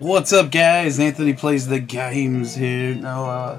What's up, guys? Anthony plays the games here. Now, uh,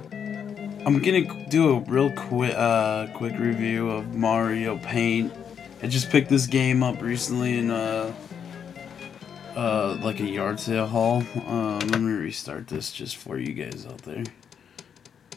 I'm gonna do a real quick, uh, quick review of Mario Paint. I just picked this game up recently in, uh, uh, like a yard sale haul. Um, let me restart this just for you guys out there.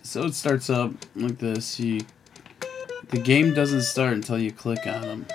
So it starts up like this. You, the game doesn't start until you click on them.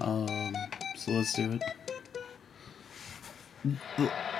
Um, so let's do it.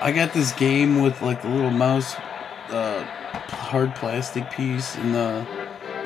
I got this game with like the little mouse, uh, hard plastic piece, and the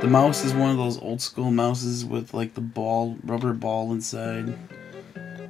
the mouse is one of those old school mouses with like the ball, rubber ball inside.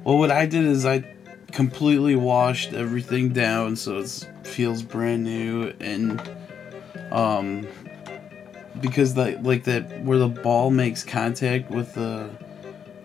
Well, what I did is I completely washed everything down so it feels brand new and um because the like that where the ball makes contact with the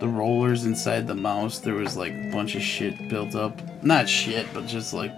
the rollers inside the mouse, there was like a bunch of shit built up. Not shit, but just like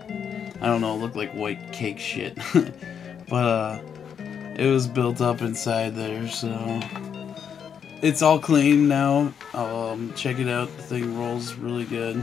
I don't know, looked like white cake shit. but uh it was built up inside there, so it's all clean now. Um check it out, the thing rolls really good.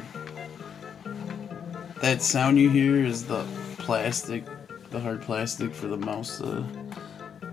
That sound you hear is the plastic, the hard plastic for the mouse. Uh,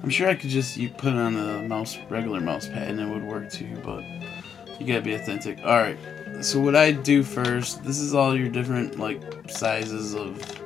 I'm sure I could just you put it on a mouse, regular mouse pad, and it would work too. But you gotta be authentic. Alright, so what I do first, this is all your different, like, sizes of,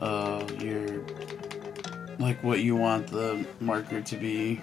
uh, your, like, what you want the marker to be.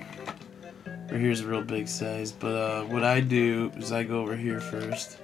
Or here's a real big size. But, uh, what I do is I go over here first.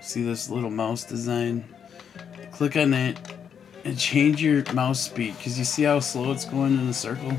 See this little mouse design? Click on it and change your mouse speed. Because you see how slow it's going in a circle?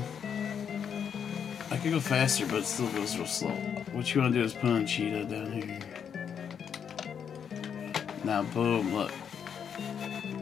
I could go faster, but it still goes real slow. What you want to do is put on Cheetah down here. Now, boom, look.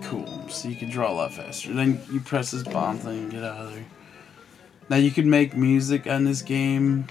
Cool. So you can draw a lot faster. Then you press this bomb thing and get out of there. Now you can make music on this game.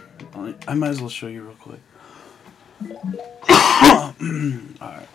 I might as well show you real quick. Alright.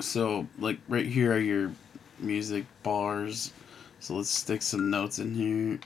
So, like, right here are your music bars. So let's stick some notes in here.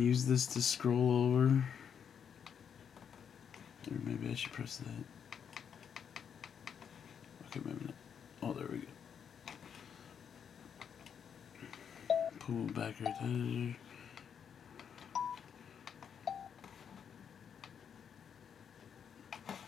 Use this to scroll over. Or maybe I should press that. Okay, maybe not. Oh, there we go. Pull back right there.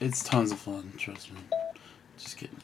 It's tons of fun, trust me. Just kidding.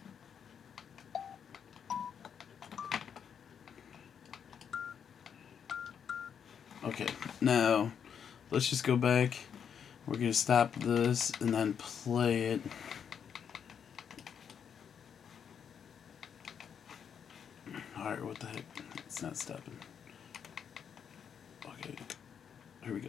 Okay, now let's just go back. We're gonna stop this and then play it. Alright, what the heck? It's not stopping. Okay, here we go.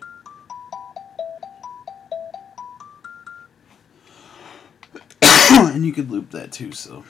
and you could loop that too, so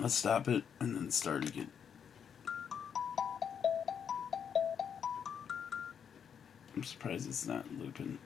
let's stop it and then start again. I'm surprised it's not looping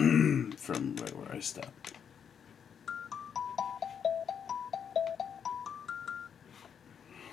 from right where I stopped.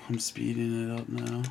I'm speeding it up now.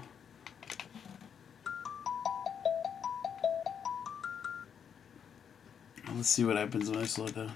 Let's see what happens when I slow down.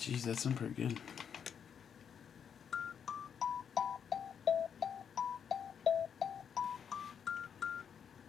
Jeez, that sounds pretty good.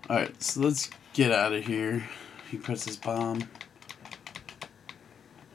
Alright, so let's get out of here. He presses bomb.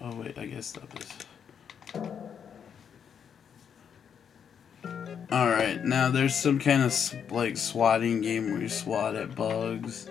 Oh wait, I guess stop this. Alright, now there's some kind of like swatting game where you swat at bugs.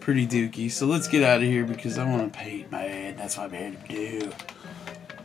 Pretty dookie. So let's get out of here because I want to paint my head. That's what I'm here to do.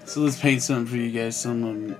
So let's paint something for you guys. Someone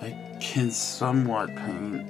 I can somewhat paint.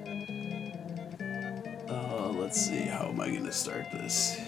Uh, let's see. How am I to start this?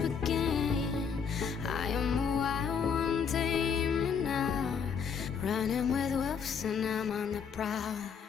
I am a wild one, now. Running with wolves and I'm on the prowl.